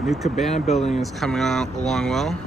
New cabana building is coming out along well.